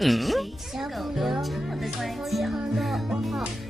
嗯，小狗狗这么的乖巧，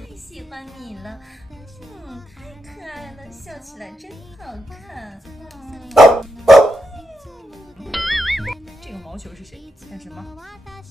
太喜欢你了。嗯，太可爱了，笑起来真好看。这个毛球是谁？干什么？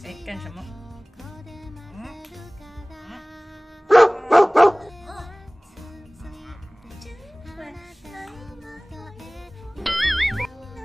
哎，干什么？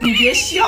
你别笑。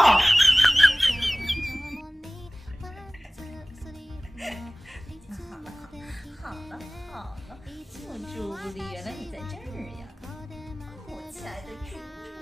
好了好，好了好了，小猪里，原来你在这儿呀！啊，我亲爱的猪里。